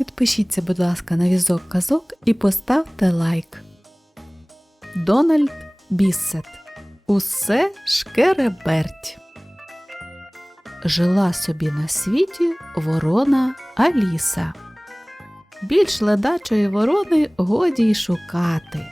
підпишіться, будь ласка, на візок казок і поставте лайк. Дональд Біссет. Усе шкереберть. Жила собі на світі ворона Аліса. Більш ледачої ворони годі й шукати.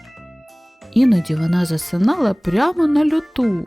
Іноді вона засинала прямо на люту,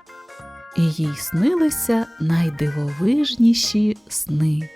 і їй снилися найдивовижніші сни.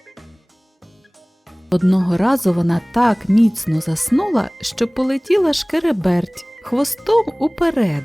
Одного разу вона так міцно заснула, що полетіла шкереберть хвостом уперед.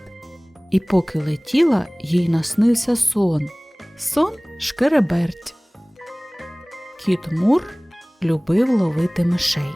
І поки летіла, їй наснився сон. Сон шкереберть. Кіт Мур любив ловити мишей.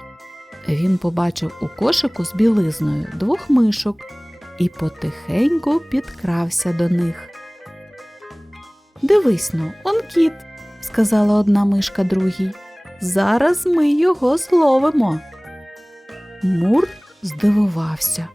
Він побачив у кошику з білизною двох мишок і потихеньку підкрався до них. Дивись ну, он кіт, сказала одна мишка другій. Зараз ми його зловимо. Мур здивувався.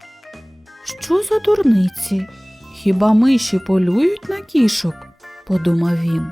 Що за дурниці? Хіба миші полюють на кішок? подумав він.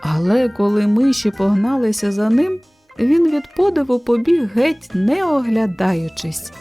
Але коли миші погналися за ним, він від подиву побіг геть, не оглядаючись.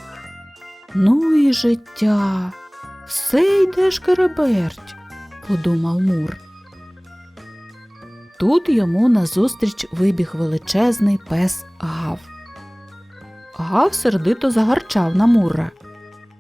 Ну і життя, все йде шкереберть, подумав Мур. Тут йому назустріч вибіг величезний пес Гав. Гав сердито загарчав на Мура.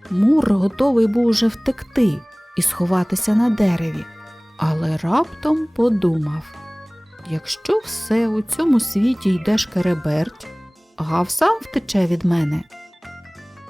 Мур готовий був уже втекти і сховатися на дереві, але раптом подумав якщо все у цьому світі йде шкереберть, Гав сам втече від мене.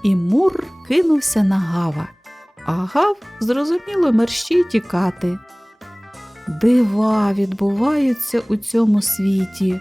І Мур кинувся на Гава, а Гав зрозуміло мерщій тікати. Дива відбуваються у цьому світі,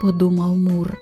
подумав Мур.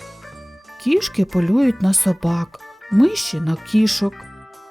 Кішки полюють на собак, миші на кішок.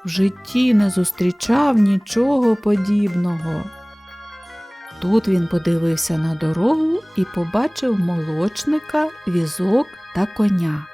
В житті не зустрічав нічого подібного. Тут він подивився на дорогу і побачив молочника, візок та коня.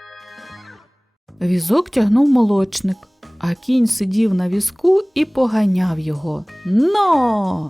Візок тягнув молочник, а кінь сидів на візку і поганяв його. Но!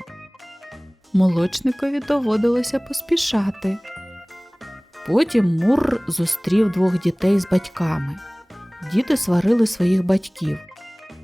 Молочникові доводилося поспішати. Потім Мур зустрів двох дітей з батьками. Діти сварили своїх батьків.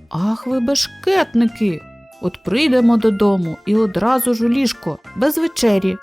Ах, ви бешкетники! От прийдемо додому і одразу ж у ліжко, без вечері.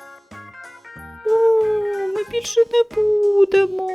О, ми більше не будемо,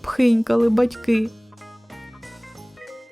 пхинькали батьки.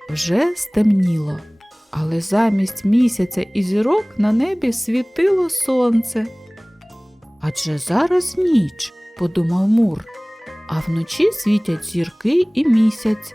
Вже стемніло, але замість місяця і зірок на небі світило сонце. Адже зараз ніч, подумав Мур, а вночі світять зірки і місяць.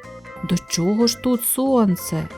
До чого ж тут сонце?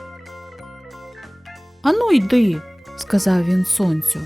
Ану йди, сказав він сонцю.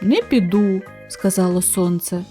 Не піду, сказало сонце.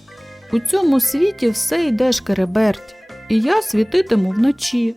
У цьому світі все йде шкереберть, і я світитиму вночі.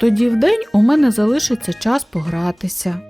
Тоді вдень у мене залишиться час погратися.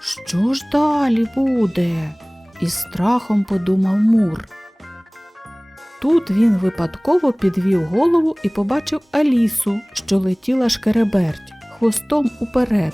Що ж далі буде? із страхом подумав Мур. Тут він випадково підвів голову і побачив Алісу, що летіла шкереберть, хвостом уперед.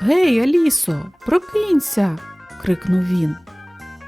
Гей, Алісо, прокинься. крикнув він.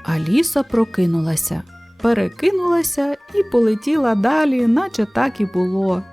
Аліса прокинулася, перекинулася і полетіла далі, наче так і було.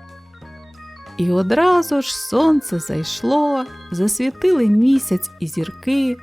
І одразу ж сонце зайшло, засвітили місяць і зірки.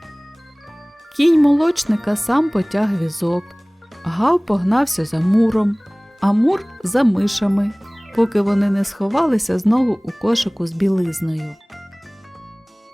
Кінь молочника сам потяг візок, Гав погнався за муром, а мур за мишами, поки вони не сховалися знову у кошику з білизною.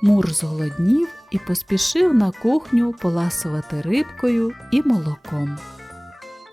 Мур зголоднів і поспішив на кухню поласувати рибкою і молоком.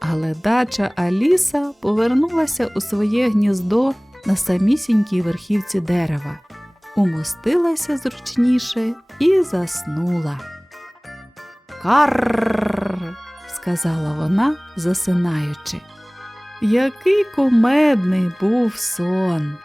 Але дача Аліса повернулася у своє гніздо на самісінькій верхівці дерева, умостилася зручніше і заснула. Карр, сказала вона, засинаючи. Який кумедний був сон.